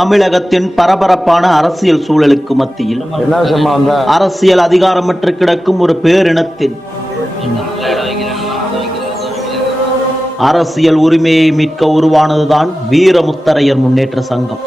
தமிழகத்தின் பரபரப்பான அரசியல் சூழலுக்கு மத்தியில் அரசியல் அதிகாரமற்று கிடக்கும் ஒரு பேரினத்தின் அரசியல் உரிமையை மீட்க உருவானதுதான் வீரமுத்தரையர் முன்னேற்ற சங்கம்.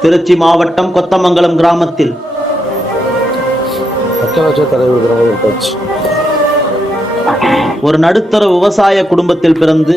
திருச்சி மாவட்டம் கொத்தமங்கலம் கிராமத்தில் தலைவர் ஒரு நடுத்தர விவசாய குடும்பத்தில் பிறந்து.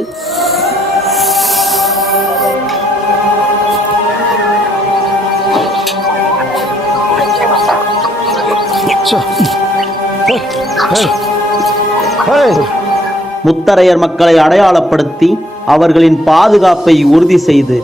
முத்தரையர் மக்களை அடையாளப்படுத்தி அவர்களின் பாதுகாப்பை உறுதி செய்து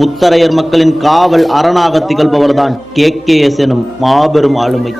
முத்தரையர் மக்களின் காவல் அரணாக திகழ்பவர்தான் கே கே எஸ் எனும் மாபெரும் ஆளுமை.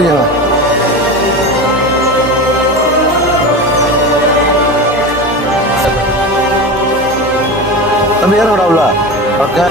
சரிங்க தம்பி ஏற விடா உள்ள ஓகே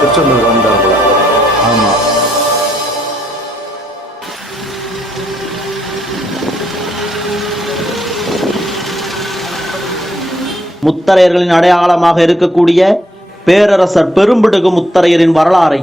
திருச்செந்தூர் வந்தார் ஆமாம் முத்தரையர்களின் அடையாளமாக இருக்கக்கூடிய பேரரசர் பெரும்பிடுகு முத்தரையரின் வரலாறை.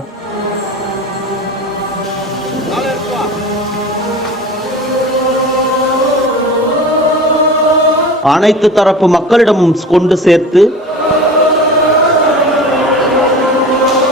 அனைத்து தரப்பு மக்களிடமும் கொண்டு சேர்த்து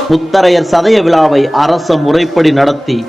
முத்தரையர் சதய விழாவை அரச முறைப்படி நடத்தி.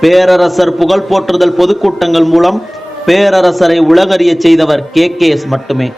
பேரரசர் புகழ் போற்றுதல் பொதுக்கூட்டங்கள் மூலம் பேரரசரை உலகறிய செய்தவர் கே. மட்டுமே.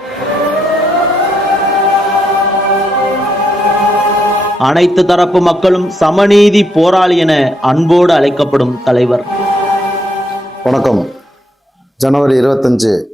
அனைத்து தரப்பு மக்களும் சமநீதி போராளி என அன்போடு அழைக்கப்படும் தலைவர். வணக்கம். ஜனவரி இருபத்தஞ்சு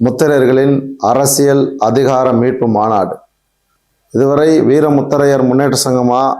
முத்திரையர்களின் அரசியல் அதிகார மீட்பு மாநாடு. இதுவரை வீரமுத்தரையர் முன்னேற்ற சங்கமாக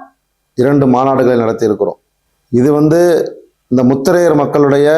இரண்டு மாநாடுகளை நடத்தியிருக்கிறோம். இது வந்து இந்த முத்திரையர் மக்களுடைய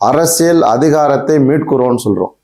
அரசியல் அதிகாரத்தை மீட்குறோம்னு சொல்கிறோம்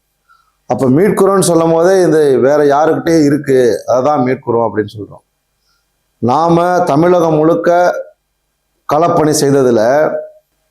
அப்போ மீட்குறோம்னு சொல்லும் போதே இது வேற யாருக்கிட்டே இருக்குது அதை தான் மீட்குறோம் அப்படின்னு சொல்கிறோம் நாம் தமிழகம் முழுக்க களப்பணி செய்ததில்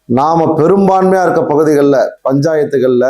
நாம் பெரும்பான்மையாக இருக்க பகுதிகளில் பஞ்சாயத்துகளில்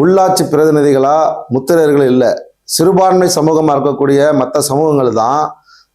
உள்ளாட்சி பிரதிநிதிகளா முத்திரையர்கள் இல்லை. சிறுபான்மை சமூகமாக இருக்கக்கூடிய மற்ற சமூகங்கள் தான்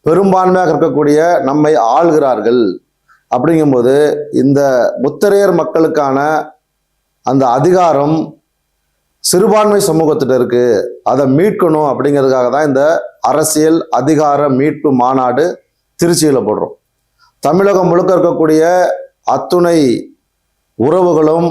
பெரும்பான்மையாக இருக்கக்கூடிய நம்மை ஆள்கிறார்கள். அப்படிங்கும்போது இந்த முத்திரையர் மக்களுக்கான அந்த அதிகாரம் சிறுபான்மை சமூகத்திட்ட இருக்கு. அதை மீட்கணும் அப்படிங்கிறதுக்காக தான் இந்த அரசியல் அதிகார மீட்பு மாநாடு திருச்சியில் போடுறோம். தமிழகம் முழுக்க இருக்கக்கூடிய அத்துணை உறவுகளும்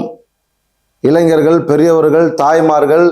இளைஞர்கள் பெரியவர்கள் தாய்மார்கள்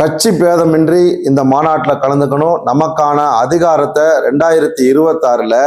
கட்சி பேதமின்றி இந்த மாநாட்டில் கலந்துக்கணும். நமக்கான அதிகாரத்தை ரெண்டாயிரத்தி இருபத்தாறில்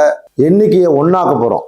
எண்ணிக்கையை ஒன்றாக்க போகிறோம்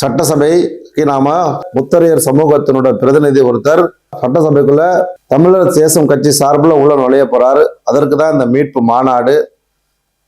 சட்டசபைக்கு நாம முத்தரையர் சமூகத்தினோட பிரதிநிதி ஒருத்தர். சட்டசபைக்குள்ள தமிழர் தேசம் கட்சி சார்பில் உள்ள நுழைய போறாரு. அதற்கு தான் இந்த மீட்பு மாநாடு.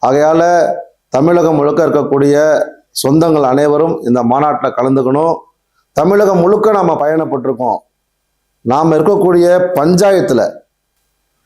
ஆகையால தமிழகம் முழுக்க இருக்கக்கூடிய சொந்தங்கள் அனைவரும் இந்த மாநாட்டில் கலந்துக்கணும். தமிழகம் முழுக்க நாம் பயணப்பட்டிருக்கோம். நாம் இருக்கக்கூடிய பஞ்சாயத்தில்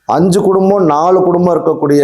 அஞ்சு குடும்பம் நாலு குடும்பம் இருக்கக்கூடிய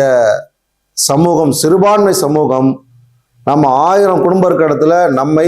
சமூகம் சிறுபான்மை சமூகம் நம்ம ஆயிரம் குடும்பம் இருக்க இடத்துல நம்மை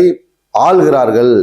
ஆள்கிறார்கள்.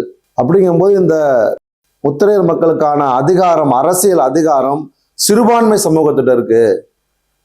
அப்படிங்கும்போது இந்த முத்திரையர் மக்களுக்கான அதிகாரம் அரசியல் அதிகாரம் சிறுபான்மை சமூகத்திட்ட இருக்கு.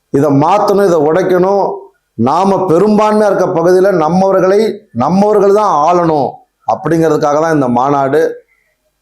இதை மாற்றணும் இதை உடைக்கணும். நாம பெரும்பான்மையா இருக்க பகுதியில் நம்மவர்களை நம்மவர்கள் தான் ஆளணும். அப்படிங்கிறதுக்காக தான் இந்த மாநாடு.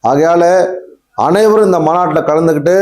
ஆகையால் அனைவரும் இந்த மாநாட்டில் கலந்துக்கிட்டு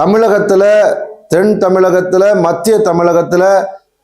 தமிழகத்தில் தென் தமிழகத்தில் மத்திய தமிழகத்தில்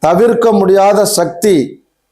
தவிர்க்க முடியாத சக்தி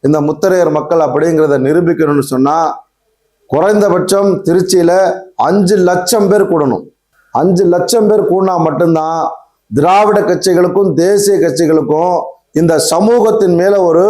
இந்த முத்தரையர் மக்கள் அப்படிங்கிறத நிரூபிக்கணும்னு சொன்னால் குறைந்தபட்சம் திருச்சியில் அஞ்சு லட்சம் பேர் கூடணும். அஞ்சு லட்சம் பேர் கூடினா மட்டும்தான் திராவிட கட்சிகளுக்கும் தேசிய கட்சிகளுக்கும் இந்த சமூகத்தின் மேலே ஒரு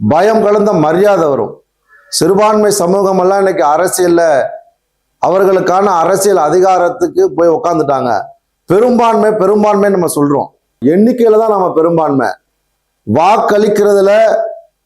பயம் கலந்த மரியாதை வரும். சிறுபான்மை சமூகமெல்லாம் இன்னைக்கு அரசியல்ல அவர்களுக்கான அரசியல் அதிகாரத்துக்கு போய் உக்காந்துட்டாங்க. பெரும்பான்மை பெரும்பான்மை நம்ம சொல்றோம். எண்ணிக்கையில தான் நம்ம பெரும்பான்மை. வாக்களிக்கிறதுல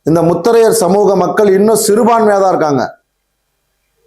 இந்த முத்தரையர் சமூக மக்கள் இன்னும் சிறுபான்மையாக தான் இருக்காங்க.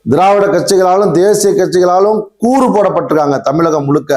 திராவிட கட்சிகளாலும் தேசிய கட்சிகளாலும் கூறு போடப்பட்டிருக்காங்க தமிழகம் முழுக்க.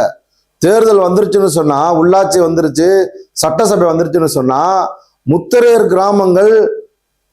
தேர்தல் வந்துருச்சுன்னு சொன்னா உள்ளாட்சி வந்துருச்சு சட்டசபை வந்துருச்சுன்னு சொன்னா முத்தரையர் கிராமங்கள்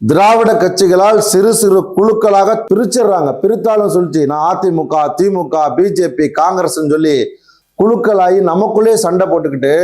திராவிட கட்சிகளால் சிறு சிறு குழுக்களாக பிரிச்சிடுறாங்க. பிரித்தாலும் சொல்லிச்சு நான் அதிமுக திமுக பிஜேபி காங்கிரஸ்ன்னு சொல்லி குழுக்களாகி நமக்குள்ளே சண்டை போட்டுக்கிட்டு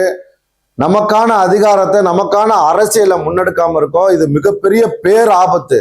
நமக்கான அதிகாரத்தை நமக்கான அரசியலை முன்னெடுக்காம இருக்கோம். இது மிகப்பெரிய பேர் ஆபத்து.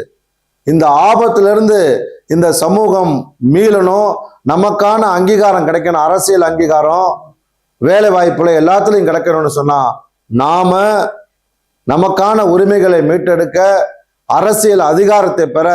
இந்த ஆபத்திலிருந்து இந்த சமூகம் மீளணும். நமக்கான அங்கீகாரம் கிடைக்கணும். அரசியல் அங்கீகாரம் வேலை வாய்ப்புல எல்லாத்துலையும் கிடைக்கணும்னு சொன்னா நாம நமக்கான உரிமைகளை மீட்டெடுக்க அரசியல் அதிகாரத்தை பெற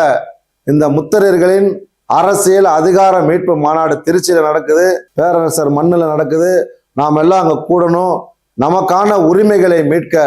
இந்த முத்தரர்களின் அரசியல் அதிகார மீட்பு மாநாடு திருச்சியில நடக்குது பேரரசர் மண்ணில் நடக்குது. நாம் எல்லாம் அங்க கூடணும். நமக்கான உரிமைகளை மீட்க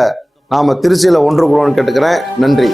நாம திருச்சியில ஒன்று கூடணும்னு கேட்டுக்கிறேன். நன்றி.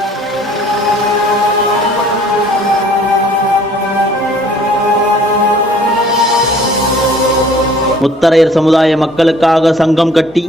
முத்தரையர் சமுதாய மக்களுக்காக சங்கம் கட்டி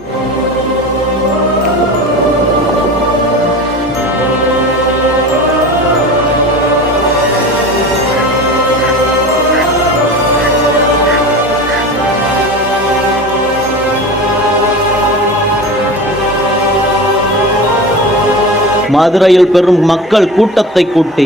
மதுரையில் பெரும் மக்கள் கூட்டத்தை கூட்டி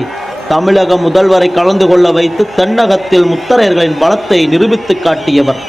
தமிழக முதல்வரை கலந்து கொள்ள வைத்து தென்னகத்தில் முத்தரையர்களின் பலத்தை நிரூபித்து காட்டியவர்.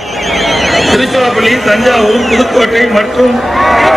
திருச்சிராப்பள்ளி தஞ்சாவூர் புதுக்கோட்டை மற்றும்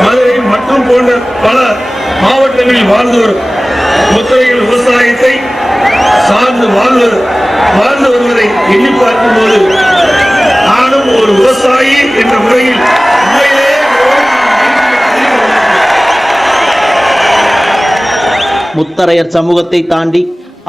மதுரை மற்றும் போன்ற பல மாவட்டங்களில் வாழ்ந்து வரும் முத்திரையில் விவசாயத்தை சார்ந்து வாழ்வது வாழ்ந்து வருவதை எண்ணி பார்க்கும்போது நானும் ஒரு விவசாயி என்ற முறையில் முத்தரையர் சமூகத்தை தாண்டி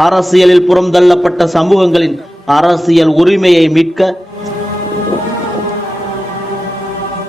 அரசியலில் புறந்தள்ளப்பட்ட சமூகங்களின் அரசியல் உரிமையை மீட்க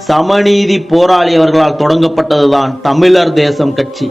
சமநீதி போராளி அவர்களால் தொடங்கப்பட்டதுதான் தமிழர் தேசம் கட்சி.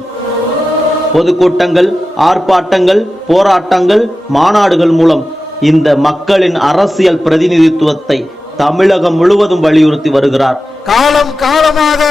பொதுக்கூட்டங்கள் ஆர்ப்பாட்டங்கள் போராட்டங்கள் மாநாடுகள் மூலம் இந்த மக்களின் அரசியல் பிரதிநிதித்துவத்தை தமிழகம் முழுவதும் வலியுறுத்தி வருகிறார். காலம் காலமாக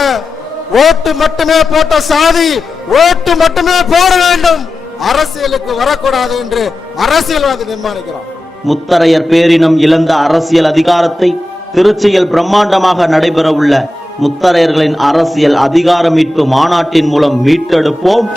ஓட்டு மட்டுமே போட்ட சாதி ஓட்டு மட்டுமே போட வேண்டும். அரசியலுக்கு வரக்கூடாது என்று அரசியல்வாதி நிர்மாணிக்கிறோம் முத்தரையர் பேரினம் இழந்த அரசியல் அதிகாரத்தை திருச்சியில் பிரம்மாண்டமாக நடைபெறவுள்ள முத்தரையர்களின் அரசியல் அதிகார மீட்பு மாநாட்டின் மூலம் மீட்டெடுப்போம்.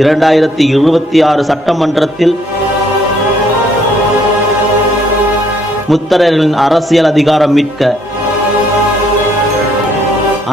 இரண்டாயிரத்தி இருபத்தி ஆறு சட்டமன்றத்தில் முத்தரையர்களின் அரசியல் அதிகாரம் மீட்க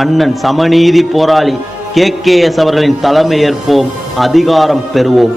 அண்ணன் சமநீதி போராளி கே கே எஸ் அவர்களின் தலைமை ஏற்போம் அதிகாரம் பெறுவோம்.